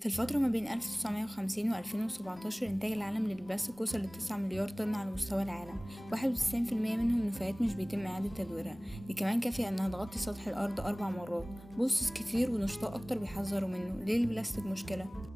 في الفترة ما بين 1950 و 2017 إنتاج العالم للبلاستيك وصل لتسعة مليار طن على مستوى العالم. واحد وتسعين في المية منهم نفايات مش بيتم إعادة تدويرها. دي كمان كافية إنها تغطي سطح الأرض أربع مرات. posts كتير ونشطاء أكتر بيحذروا منه. ليه البلاستيك مشكلة؟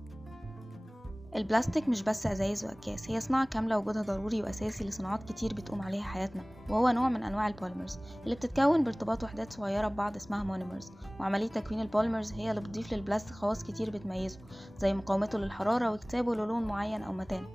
البلاستيك مش بس أزايز وأكياس هي صناعة كاملة وجودها ضروري وأساسي لصناعات كتير بتقوم عليها حياتنا وهو نوع من أنواع ال polymers اللي بتتكون بارتباط وحدات صغيرة ببعض اسمها monomers. وعملية تكوين ال polymers هي اللي بتضيف للبلاستيك خواص كتير بتميزه زي مقاومته للحرارة واكتسابه للون معين أو متانة.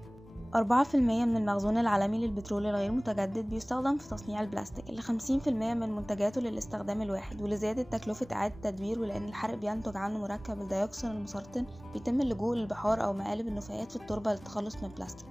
أربعة في المية من المخزون العالمي للبترول الغير متجدد بيستخدم في تصنيع البلاستيك اللي خمسين في المية من منتجاته للاستخدام الواحد ولزيادة تكلفة إعادة تدوير ولأن الحرق بينتج عنه مركب الديوكسين المسرطن بيتم اللجوء للبحار أو مقالب النفايات في التربة للتخلص من البلاستيك.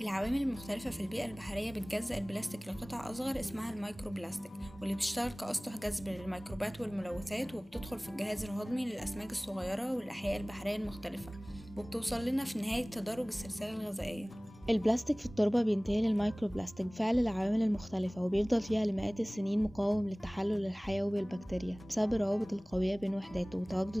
العوامل المختلفة في البيئة البحرية بتجزأ البلاستيك لقطع أصغر اسمها ال microplastic واللي بتشتغل كأسطح جذب للميكروبات والملوثات وبتدخل في الجهاز الهضمي للأسماك الصغيرة والأحياء البحرية المختلفة وبتوصل لنا في نهاية تدرج السلسلة الغذائية. البلاستيك في التربة بينتقل لل microplastic بفعل العوامل المختلفة وبيفضل فيها لمئات السنين مقاوم للتحلل الحيوي بالبكتيريا بسبب الروابط القوية بين وحداته وتواجده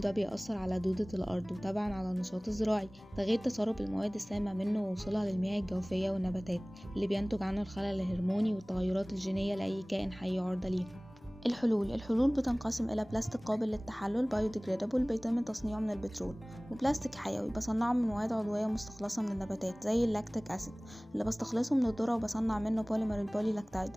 ده بيأثر على دودة الأرض وطبعا على النشاط الزراعي ده غير تسرب المواد السامة منه ووصولها للمياه الجوفية والنباتات اللي بينتج عنه الخلل الهرموني والتغيرات الجينية لأي كائن حي عرضة ليه الحلول. الحلول بتنقسم إلى بلاستيك قابل للتحلل biodegradable بيتم تصنيعه من البترول وبلاستيك حيوي بصنعه من مواد عضوية مستخلصة من النباتات زي ال lactic acid اللي بستخلصه من الذرة وبصنع منه بوليمر ال polylactide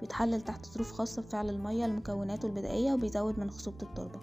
بيتحلل تحت ظروف خاصة بفعل المية لمكوناته البدائية وبيزود من خصوبة التربة.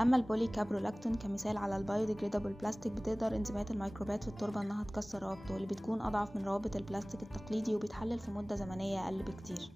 أما ال polycaprolactone كمثال على ال biodegradable plastic بتقدر انزيمات الميكروبات في التربة إنها تكسر روابطه اللي بتكون أضعف من روابط البلاستيك التقليدي وبيتحلل في مدة زمنية أقل بكتير.